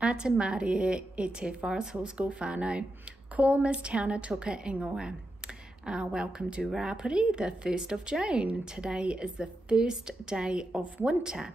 A te Marie e te Forrest School whānau. Ko Ms Tauna Tuka Ingoa. Uh, welcome to Rāpare, the 1st of June. Today is the first day of winter.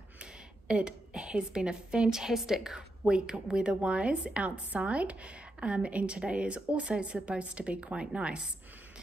It has been a fantastic week weather-wise outside um, and today is also supposed to be quite nice.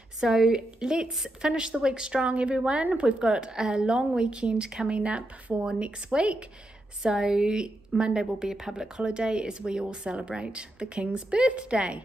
So let's finish the week strong, everyone. We've got a long weekend coming up for next week. So Monday will be a public holiday as we all celebrate the King's birthday.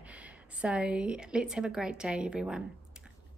So let's have a great day, everyone.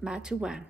Matua.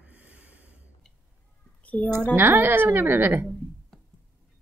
Kia ora No, no, no, no, no, no, no.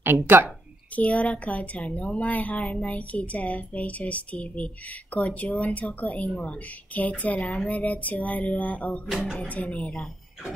And go. Kia ora koutou, no mai haere mai ki te FHS TV, ko Juan toko ingoa, kei te ramere tuarua o hun e tēnei rā.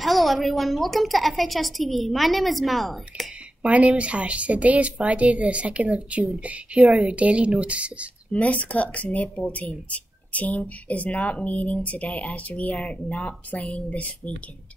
Hello everyone, welcome to FHS TV. My name is Malik. My name is Hash. Today is Friday, the 2nd of June. Here are your daily notices. Miss Cook's netball team, team is not meeting today as we are not playing this weekend.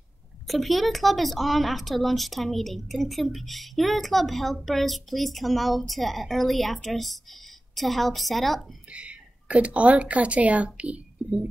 Computer Club is on after lunchtime meeting. Can Computer Club helpers please come out early after s- to help set up? Could all Katayaki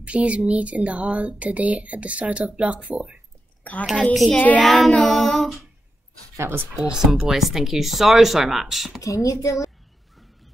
please meet in the hall today at the start of Block 4? Kakitiano. That was awesome, boys. Thank you so, so much. Can you deliver?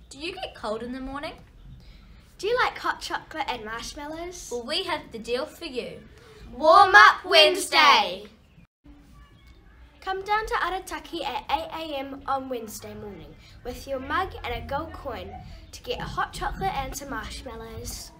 Do you get cold in the morning? Do you like hot chocolate and marshmallows? Well, we have the deal for you. Warm Up Wednesday! Come down to Arataki at 8am on Wednesday morning with your mug and a gold coin to get a hot chocolate and some marshmallows.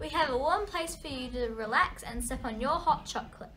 We have a warm place for you to relax and sip on your hot chocolate.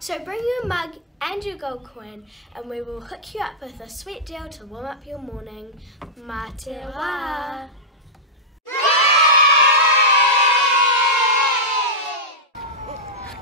So bring your mug and your gold coin and we will hook you up with a sweet deal to warm up your morning. Mā te wā!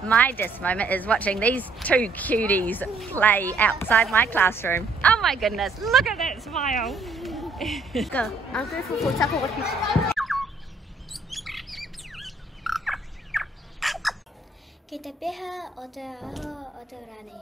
My dis moment is watching these two cuties play outside my classroom. Oh my goodness, look at that smile. Go. I'm grateful for taco ki te peha o te aho o te rane.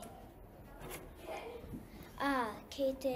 A, ki te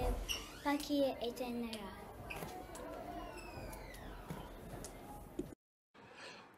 paki e tēnei rā.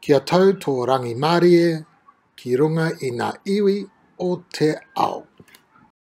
Kia tau tō rangi Mārie ki runga i ngā iwi o te ao.